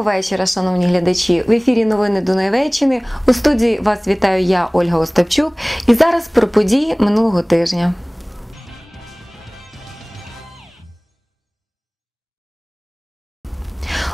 Доброго вечора, шановні глядачі. В ефірі новини Дунаєвеччини. У студії вас вітаю я, Ольга Остапчук. І зараз про події минулого тижня.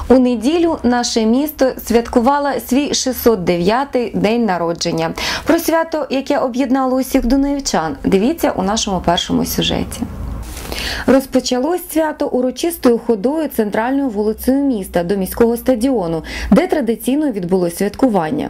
У неділю наше місто святкувало свій 609-й день народження. Про свято, яке об'єднало усіх дунаївчан, дивіться у нашому першому сюжеті. Розпочалось свято урочистою ходою центральною вулицею міста до міського стадіону, де традиційно відбулось святкування.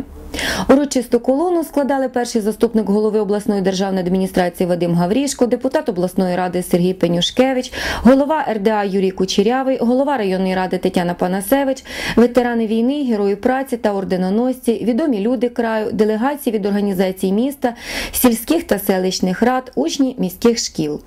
Урочисту колону складали перший заступник голови обласної державної адміністрації Вадим Гаврішко, депутат обласної ради Сергій Пенюшкевич, голова РДА Юрій Кучерявий, голова районної ради Тетяна Панасевич, ветерани війни, герої праці та орденоносці, відомі люди краю, делегації від організацій міста, сільських та селищних рад, учні міських шкіл.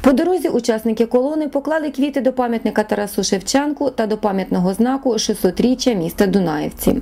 По дорозі учасники колони поклали квіти до пам'ятника Тарасу Шевченку та до пам'ятного знаку 600-річчя міста Дунаївці.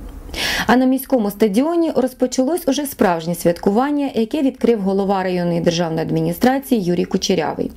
А на міському стадіоні розпочалось уже справжнє святкування, яке відкрив голова районної державної адміністрації Юрій Кучерявий.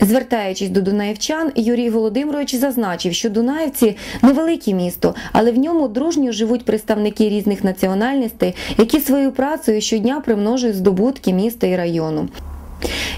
Звертаючись до Дунаївчан, Юрій Володимирович зазначив, що Дунаївці невелике місто, але в ньому дружньо живуть представники різних національностей, які своєю працею щодня примножують здобутки міста і району.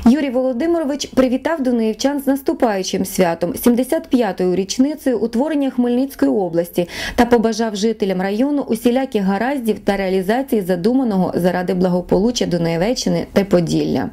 Юрій Володимирович привітав дунаївчан з наступаючим святом, 75-ю річницею утворення Хмельницької області та побажав жителям району усіляких гараздів та реалізації задуманого заради благополуччя Дунаєвеччини та Поділля.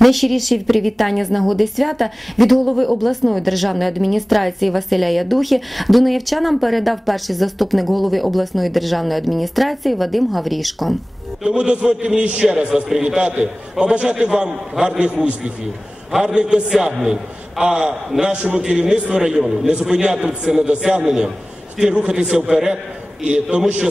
Найщиріші привітання з нагоди свята від голови обласної державної адміністрації Василя Ядухи дунаєвчанам передав перший заступник голови обласної державної адміністрації Вадим Гаврішко. Тому дозвольте мені ще раз вас привітати, побажати вам гарних успіхів, гарних досягнень, а нашому керівництву району не зупинятися на досягненням, йти рухатися вперед, і тому що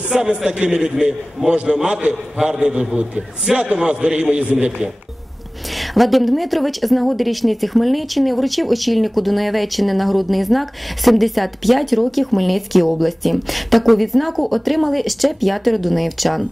саме з такими людьми можна мати гарні здобутки. Свято вас, дорогі мої земляки! Вадим Дмитрович з нагоди річниці Хмельниччини вручив очільнику Дунаєвеччини нагрудний знак 75 років Хмельницькій області. Таку відзнаку отримали ще п'ятеро дунаєвчан.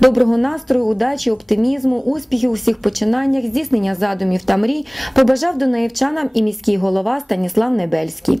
Доброго настрою, удачі, оптимізму, успіхів у всіх починаннях, здійснення задумів та мрій побажав дунаєвчанам і міський голова Станіслав Небельський.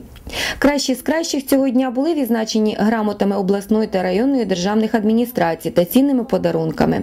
Кращі з кращих цього дня були відзначені грамотами обласної та районної державних адміністрацій та цінними подарунками.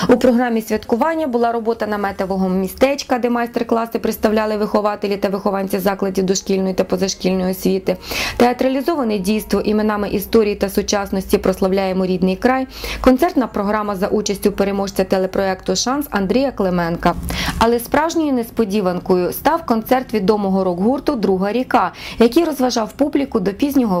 У програмі святкування була робота наметового містечка, де майстер-класи представляли вихователі та вихованці закладів дошкільної та позашкільної освіти, театралізоване дійство іменами історії та сучасності прославляємо рідний край, концертна програма за участю переможця телепроекту Шанс Андрія Клименка. Але справжньою несподіванкою став концерт відомого рок-гурту Друга ріка, який розважав публіку до пізнього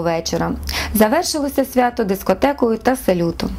вечора. Завершилося свято дискотекою та салютом.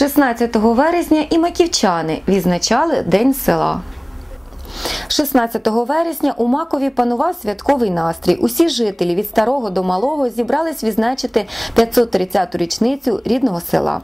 16 вересня і маківчани відзначали День села. 16 вересня у Макові панував святковий настрій. Усі жителі від старого до малого зібрались відзначити 530-ту річницю рідного села.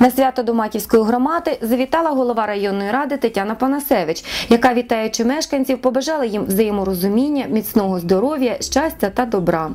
На свято до Маківської громади завітала голова районної ради Тетяна Панасевич, яка, вітаючи мешканців, побажала їм взаєморозуміння, міцного здоров'я, щастя та добра.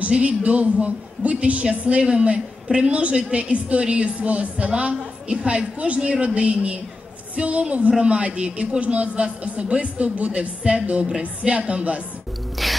Живіть довго, будьте щасливими, примножуйте історію свого села, і хай в кожній родині, в цілому в громаді і кожного з вас особисто буде все добре. Святом вас!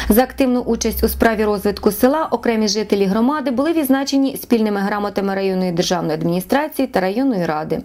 За активну участь у справі розвитку села окремі жителі громади були відзначені спільними грамотами районної державної адміністрації та районної ради.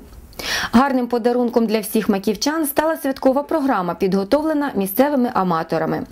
Гарним подарунком для всіх маківчан стала святкова програма, підготовлена місцевими аматорами.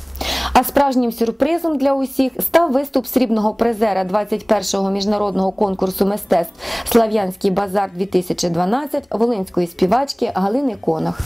А справжнім сюрпризом для усіх став виступ срібного призера 21-го міжнародного конкурсу мистецтв Слав'янський базар 2012 волинської співачки Галини Конах.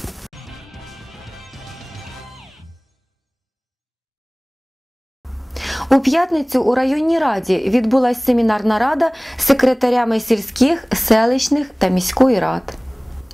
У п'ятницю у районній раді відбулася семінарна рада з секретарями сільських, селищних та міської рад.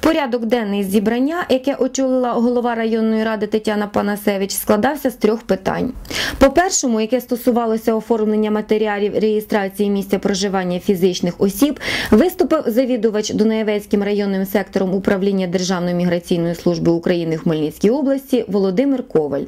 Порядок денний зібрання, яке очолила голова районної ради Тетяна Панасевич, складався з трьох питань. По першому, яке стосувалося оформлення матеріалів реєстрації місця проживання фізичних осіб, виступив завідувач Дунаєвецьким районним сектором управління Державної міграційної служби України в Хмельницькій області Володимир Коваль.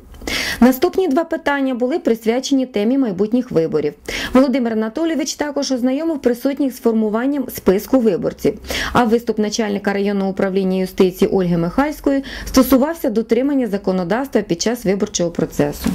Наступні два питання були присвячені темі майбутніх виборів. Володимир Анатолійович також ознайомив присутніх з формуванням списку виборців. А виступ начальника районного управління юстиції Ольги Михайської стосувався дотримання законодавства під час виборчого процесу.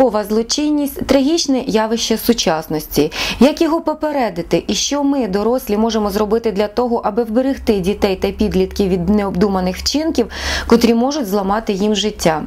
Підліткова злочинність трагічне явище сучасності. Як його попередити, і що ми, дорослі, можемо зробити для того, аби вберегти дітей та підлітків від необдуманих вчинків, котрі можуть зламати їм життя?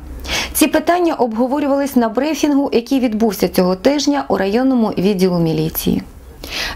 Ці питання обговорювались на брифінгу, який відбувся цього тижня у районному відділу міліції.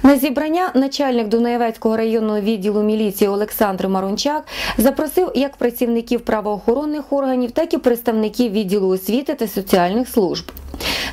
На зібрання начальник Дунаєвецького районного відділу міліції Олександр Марунчак запросив як працівників правоохоронних органів, так і представників відділу освіти та соціальних служб.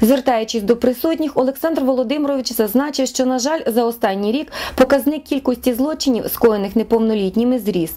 Звертаючись до присутніх, Олександр Володимирович зазначив, що, на жаль, за останній рік показник кількості злочинів, скоєних неповнолітніми, зріс.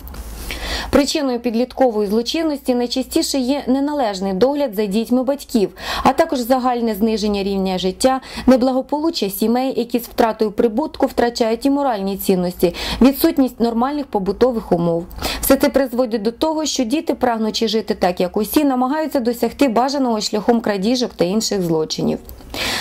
Причиною підліткової злочинності найчастіше є неналежний догляд за дітьми батьків, а також загальне зниження рівня життя, неблагополуччя сімей, які з втратою прибутку втрачають і моральні цінності, відсутність нормальних побутових умов. Все це призводить до того, що діти, прагнучи жити так, як усі, намагаються досягти бажаного шляхом крадіжок та інших злочинів.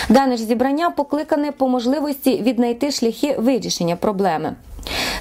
Дане ж зібрання покликане по можливості віднайти шляхи вирішення проблеми.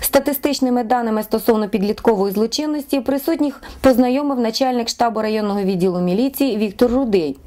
Статистичними даними стосовно підліткової злочинності присутніх познайомив начальник штабу районного відділу міліції Віктор Рудий.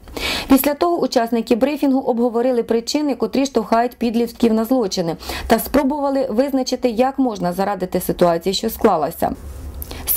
Після того учасники брифінгу обговорили причини, котрі штовхають підлітків на злочини, та спробували визначити, як можна зарадити ситуації, що склалася.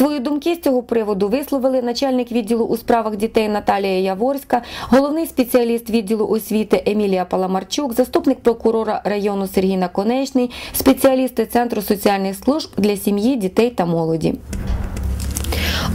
Свої думки з цього приводу висловили начальник відділу у справах дітей Наталія Яворська, головний спеціаліст відділу освіти Емілія Паламарчук, заступник прокурора району Сергій Наконечний, спеціалісти Центру соціальних служб для сім'ї, дітей та молоді.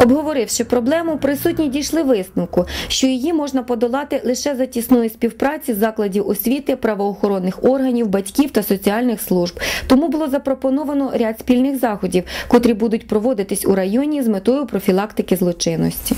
Обговоривши проблему, присутні дійшли висновку, що її можна подолати лише за тісної співпраці закладів освіти, правоохоронних органів, батьків та соціальних служб. Тому було запропоновано ряд спільних заходів, котрі будуть проводитись у районі з метою профілактики злочинності.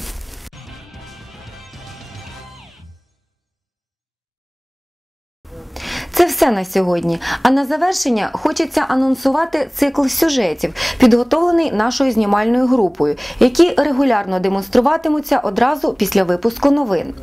Все на сьогодні. А на завершення хочеться анонсувати цикл сюжетів, підготовлений нашою знімальною групою, які регулярно демонструватимуться одразу після випуску новин.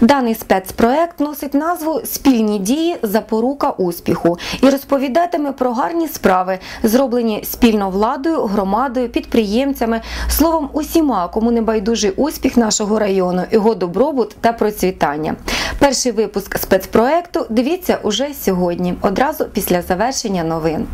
Даний спецпроект носить назву Спільні дії запорука успіху і розповідатиме про гарні справи, зроблені спільно владою, громадою, підприємцями, словом, усіма, кому не байдужий успіх нашого району, його добробут та процвітання. Перший випуск спецпроекту дивіться уже сьогодні, одразу після завершення новин.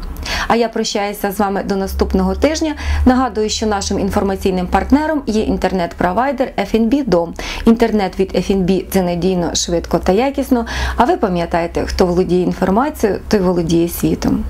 А я прощаюся з вами до наступного тижня. Нагадую, що нашим інформаційним партнером є інтернет-провайдер FNB Дом. Інтернет від FNB – це надійно, швидко та якісно. А ви пам'ятаєте, хто володіє інформацією, той володіє світом.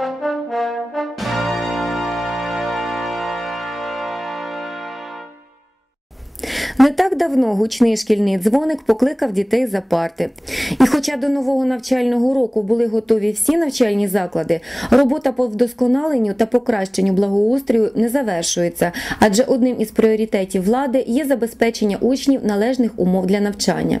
Гучний шкільний дзвоник покликав дітей за парти. І хоча до нового навчального року були готові всі навчальні заклади, робота по вдосконаленню та покращенню благоустрою не завершується, адже одним із пріоритетів влади є забезпечення учнів належних умов для навчання.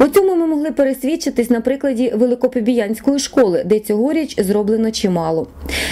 У цьому ми могли пересвідчитись на прикладі Великопобіянської школи, де цьогоріч зроблено чимало.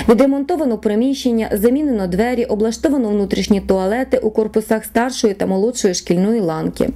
Відремонтовано приміщення, замінено двері, облаштовано внутрішні туалети у корпусах старшої та молодшої шкільної ланки.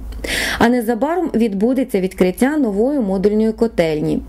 А незабаром відбудеться відкриття нової модульної котельні.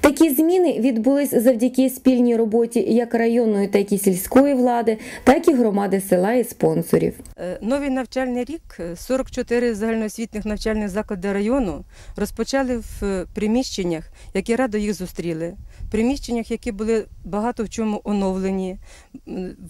Такі зміни відбулись завдяки спільній роботі як районної, так і сільської влади, так і громади села і спонсорів. Е, Новий навчальний рік е, 44 загальноосвітніх навчальних заклади району розпочали в е, приміщеннях, які радо їх зустріли. Приміщеннях, які були багато в чому оновлені,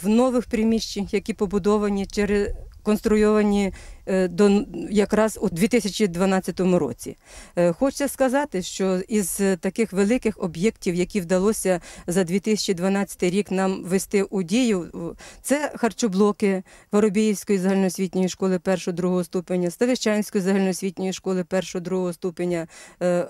в нових приміщеннях, які побудовані через конструйовані е, до якраз у 2012 році. Е, Хочеться сказати, що із таких великих об'єктів, які вдалося за 2012 рік нам ввести у дію, це харчоблоки Воробіївської загальноосвітньої школи 1-2 ступеня, Ставищанської загальноосвітньої школи 1-2 ступеня, е,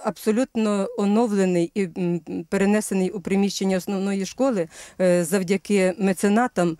абсолютно оновлений і перенесений у приміщення основної школи завдяки меценатам.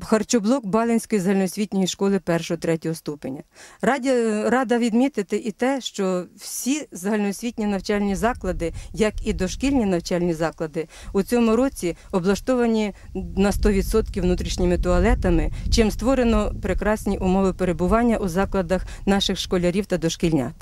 Харчоблок Балинської загальноосвітньої школи 1-3 ступеня. Раді, рада відмітити і те, що всі загальноосвітні навчальні заклади, як і дошкільні навчальні заклади, у цьому році облаштовані на 100% внутрішніми туалетами, чим створено прекрасні умови перебування у закладах наших школярів та дошкільнят.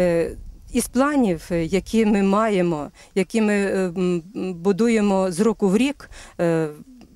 Е, Із планів, е, які ми маємо, які ми е, будуємо з року в рік,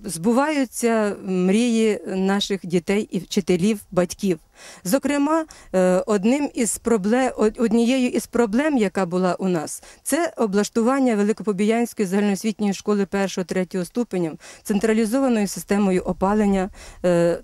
збуваються мрії наших дітей і вчителів, батьків. Зокрема, е, одним із проблем, однією із проблем, яка була у нас, це облаштування Великопобіянської загальноосвітньої школи 1-3 ступенем централізованою системою опалення. е,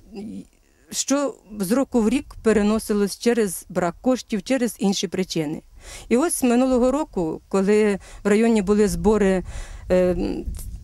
що з року в рік переносилось через брак коштів, через інші причини. І ось минулого року, коли в районі були збори е, в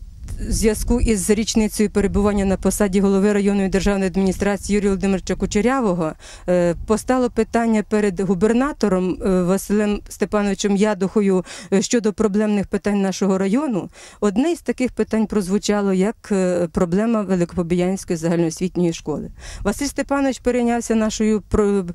зв'язку із річницею перебування на посаді голови районної державної адміністрації Юрія Володимировича Кучерявого, е, постало питання перед губернатором е, Василем Степановичем Ядохою е, щодо проблемних питань нашого району. Одне із таких питань прозвучало як проблема Великопобіянської загальноосвітньої школи. Василь Степанович перейнявся нашою про-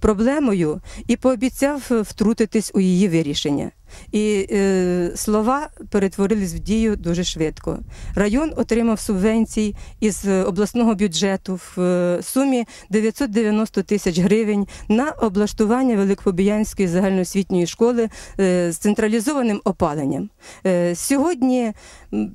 проблемою і пообіцяв втрутитись у її вирішення. І е, слова перетворились в дію дуже швидко. Район отримав субвенцій із обласного бюджету в е, сумі 990 тисяч гривень на облаштування Великопобіянської загальноосвітньої школи е, з централізованим опаленням. Е, сьогодні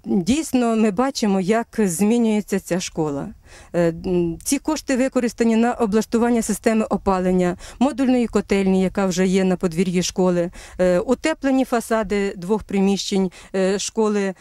дійсно ми бачимо, як змінюється ця школа. Е, Ці кошти використані на облаштування системи опалення, модульної котельні, яка вже є на подвір'ї школи, е, утеплені фасади двох приміщень е, школи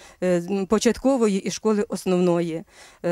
початкової і школи основної.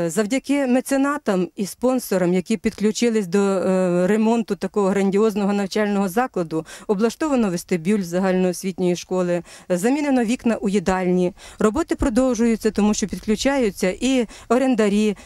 Завдяки меценатам і спонсорам, які підключились до ремонту такого грандіозного навчального закладу, облаштовано вестибюль загальноосвітньої школи, замінено вікна у їдальні. Роботи продовжуються, тому що підключаються і орендарі,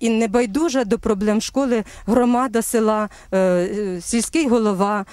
і небайдужа до проблем школи громада села, е, е, сільський голова.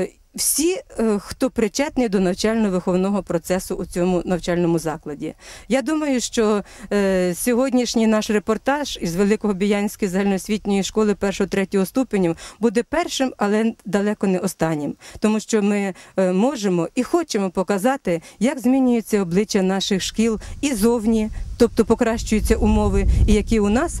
Всі, е, хто причетний до навчально-виховного процесу у цьому навчальному закладі. Я думаю, що е, сьогоднішній наш репортаж із Великого Біянської загальноосвітньої школи 1-3 ступенів буде першим, але далеко не останнім, тому що ми е, можемо і хочемо показати, як змінюється обличчя наших шкіл і зовні, тобто покращуються умови, і які у нас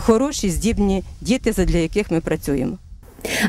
хороші, здібні діти, задля яких ми працюємо.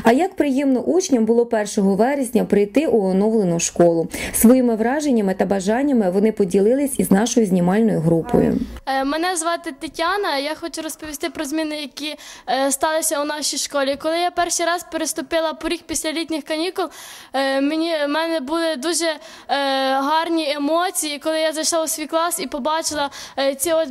А як приємно учням було 1 вересня прийти у оновлену школу. Своїми враженнями та бажаннями вони поділились із нашою знімальною групою. Е, Мене звати Тетяна. Я хочу розповісти про зміни, які е, сталися у нашій школі. Коли я перший раз переступила поріг після літніх канікул, е, мені в мене були дуже гарні емоції. Коли я зайшла у свій клас і побачила ці ось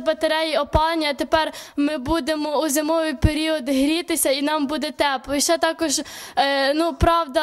батареї опалення, тепер ми будемо у зимовий період грітися і нам буде тепло. І ще також, е, ну правда,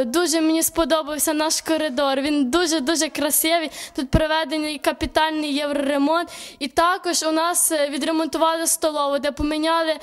е, дуже мені сподобався наш коридор. Він дуже дуже красивий. Тут проведений капітальний євроремонт. І також у нас е, відремонтували столову, де поміняли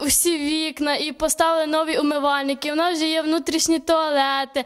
усі вікна і поставили нові умивальники. У нас вже є внутрішні туалети.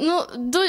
Ну,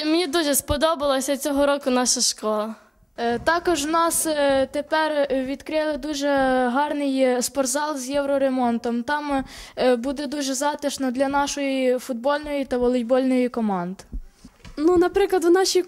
мені дуже сподобалася цього року наша школа. Е, Також у нас е, тепер відкрили дуже гарний е, спортзал з євроремонтом. Там буде дуже затишно для нашої футбольної та волейбольної команд. Ну, наприклад, у нашій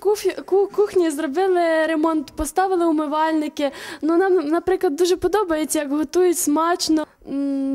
кухні зробили ремонт, поставили умивальники. Ну, нам, наприклад, дуже подобається, як готують смачно.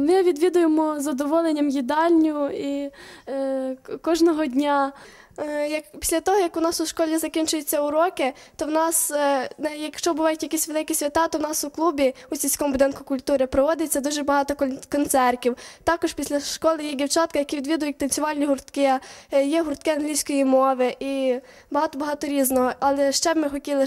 Ми відвідуємо задоволенням їдальню і е, кожного дня. Е, Як після того, як у нас у школі закінчуються уроки, то в нас, е, якщо бувають якісь великі свята, то в нас у клубі у сільському будинку культури проводиться дуже багато кон- концертів. Також після школи є дівчатка, які відвідують танцювальні гуртки, е, є гуртки англійської мови і багато багато різного. Але ще б ми хотіли,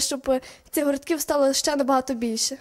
щоб цих гуртків стало ще набагато більше.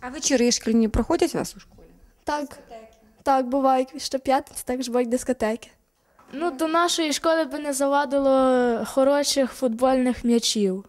А вечори шкільні проходять у вас у школі? Так, Так, бувають щоп'ятниці, також бувають дискотеки. Ну, до нашої школи би не завадило хороших футбольних м'ячів.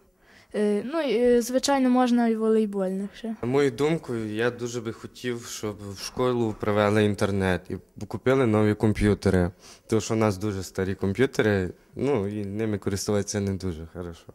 Е, Ну, і, е, звичайно, можна і волейбольних ще. На мою думку, я дуже би хотів, щоб в школу привели інтернет і купили нові комп'ютери. Тому що у нас дуже старі комп'ютери, ну і ними користуватися не дуже хорошо.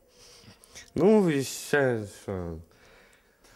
Ну і ще що.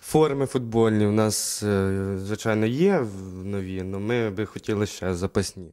Форми футбольні у нас, е, звичайно, є нові, але ми би хотіли ще запасні.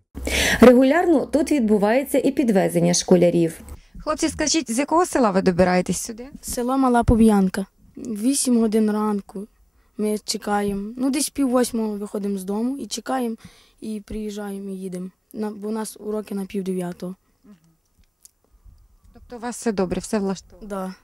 Регулярно тут відбувається і підвезення школярів. Хлопці, скажіть, з якого села ви добираєтесь сюди? Село Мала Поб'янка. Вісім годин ранку. Ми чекаємо. Ну, десь пів восьмого виходимо з дому і чекаємо, і приїжджаємо і їдемо. На, бо у нас уроки на пів дев'ятого. Тобто у вас все добре, все влаштовано. Да.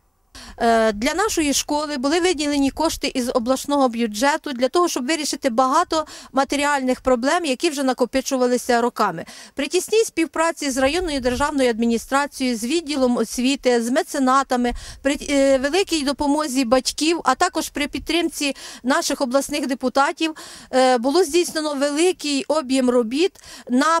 Е, Для нашої школи були виділені кошти із обласного бюджету для того, щоб вирішити багато матеріальних проблем, які вже накопичувалися роками. При тісній співпраці з районною державною адміністрацією, з відділом освіти, з меценатами, при е, великій допомозі батьків, а також при підтримці наших обласних депутатів е, було здійснено великий об'єм робіт на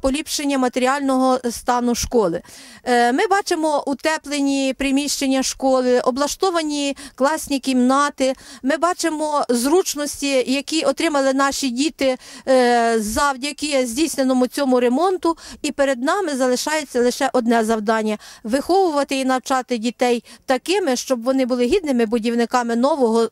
поліпшення матеріального стану школи. Ми бачимо утеплені приміщення школи, облаштовані класні кімнати. Ми бачимо зручності, які отримали наші діти е, завдяки здійсненому цьому ремонту. І перед нами залишається лише одне завдання виховувати і навчати дітей такими, щоб вони були гідними будівниками нового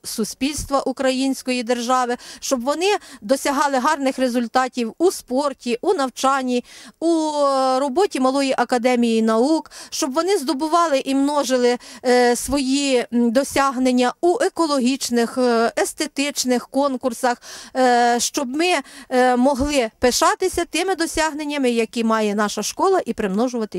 суспільства української держави, щоб вони досягали гарних результатів у спорті, у навчанні, у роботі малої академії наук, щоб вони здобували і множили е, свої досягнення у екологічних, е, естетичних конкурсах, е, щоб ми е, могли пишатися тими досягненнями, які має наша школа, і примножувати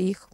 їх.